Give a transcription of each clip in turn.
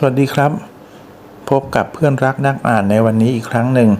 สวัสดีครับ พบกับเพื่อนรักนักอ่านในวันนี้อีกครั้งหนึ่ง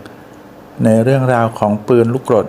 ในเรื่องราวของปืนลูกกรด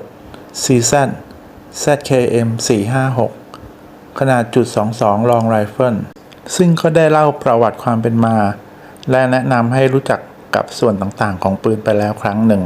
CZ ZKM 456ขนาดจุด22 ลองไรเฟิลซึ่งก็ได้เล่าประวัติความเป็นมา และแนะนำให้รู้จักกับส่วนต่างๆ ของปืนไปแล้วครั้งหนึ่ง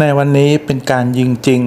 ในวันนี้เป็นการยิงจริง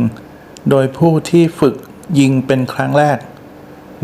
โดยผู้ที่ฝึกยิงเป็นครั้งแรก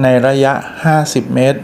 ในระยะ 50 เมตร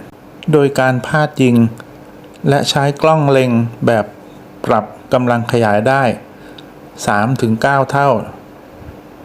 โดยการพาดยิง และใช้กล้องเล็งแบบปรับกำลังขยายได้ 3-9 เท่า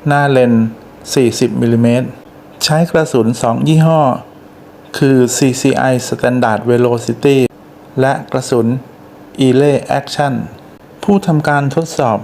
หน้าเลนส์40มิลลิเมตรใช้กระสุน 2 ยี่ห้อ คือ CCI Standard Velocity และกระสุน e l e Action ผู้ทำการทดสอบ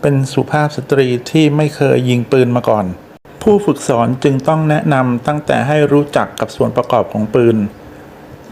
เป็นสุภาพสตรีที่ไม่เคยยิงปืนมาก่อน ผู้ฝึกสอนจึงต้องแนะนำตั้งแต่ให้รู้จักกับส่วนประกอบของปืน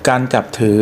การจับถือ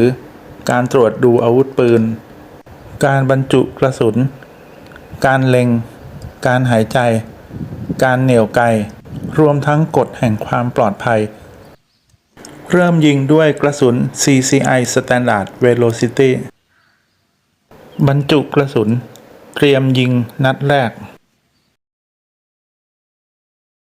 การตรวจดูอาวุธปืน การบรรจุกระสุน การเล็ง การหายใจ การเหนี่ยวไก รวมทั้งกฎแห่งความปลอดภัย เริ่มยิงด้วยกระสุน CCI Standard Velocity บรรจุกระสุน เตรียมยิงนัดแรก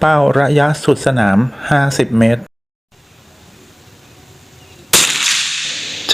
เป้าระยะสุดสนาม 50 เมตร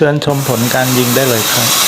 เชิญชมผลการยิงได้เลยครับ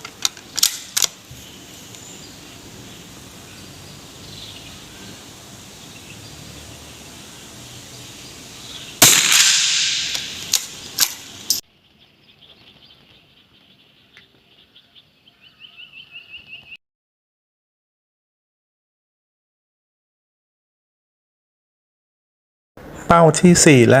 เป้าที่ 4 และ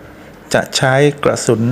5 จะใช้กระสุน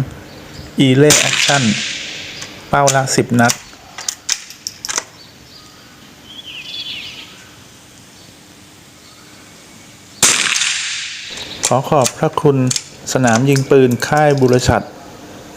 e l e Action เป้าละ 10 นัด ขอขอบพระคุณสนามยิงปืนค่ายบุรชัด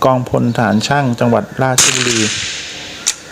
กองพลฐานช่างจังหวัดราชบุรี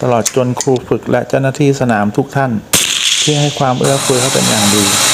ตลอดจนครูฝึกและเจ้าหน้าที่สนามทุกท่าน ที่ให้ความเอื้อเฟื้อเป็นอย่างดี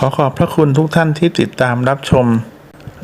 ขอขอบพระคุณทุกท่านที่ติดตามรับชม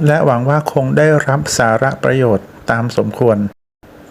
และหวังว่าคงได้รับสาระประโยชน์ตามสมควร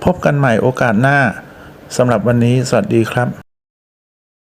พบกันใหม่โอกาสหน้าสำหรับวันนี้สวัสดีครับ